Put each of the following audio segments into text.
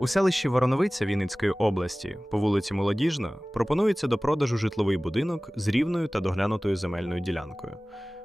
У селищі Вороновиця Вінницької області по вулиці Молодіжна пропонується до продажу житловий будинок з рівною та доглянутою земельною ділянкою.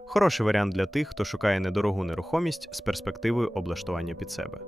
Хороший варіант для тих, хто шукає недорогу нерухомість з перспективою облаштування під себе.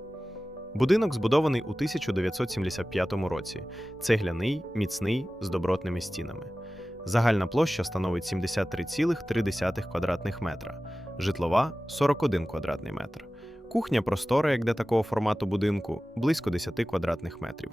Будинок збудований у 1975 році, цегляний, міцний, з добротними стінами. Загальна площа становить 73,3 квадратних метра, житлова 41 квадратний метр. Кухня простора, як для такого формату будинку, близько 10 квадратних метрів.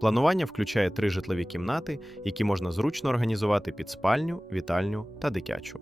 Планування включає три житлові кімнати, які можна зручно організувати під спальню, вітальню та дитячу.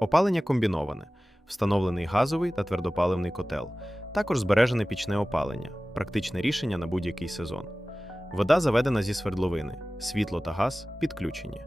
Опалення комбіноване, встановлений газовий та твердопаливний котел, також збережене пічне опалення, практичне рішення на будь-який сезон. Вода заведена зі свердловини, світло та газ підключені.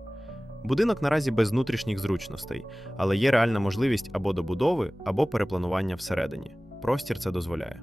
Будинок наразі без внутрішніх зручностей, але є реальна можливість або добудови, або перепланування всередині. Простір це дозволяє.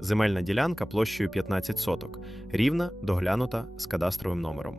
Земельна ділянка площею 15 соток, рівна, доглянута з кадастровим номером.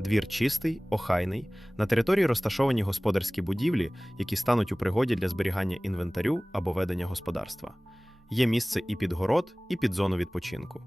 Двір чистий, охайний. На території розташовані господарські будівлі, які стануть у пригоді для зберігання інвентарю або ведення господарства. Є місце і під город, і під зону відпочинку.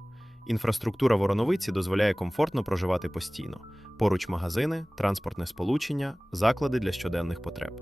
Інфраструктура Вороновиці дозволяє комфортно проживати постійно. Поруч магазини, транспортне сполучення, заклади для щоденних потреб.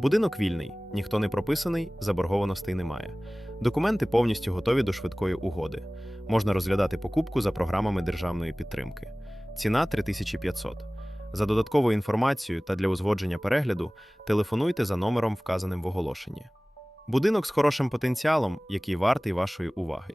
Будинок вільний, ніхто не прописаний, заборгованостей немає. Документи повністю готові до швидкої угоди. Можна розглядати покупку за програмами державної підтримки. Ціна 3500. За додатковою інформацією та для узгодження перегляду телефонуйте за номером, вказаним в оголошенні. Будинок з хорошим потенціалом, який вартий вашої уваги.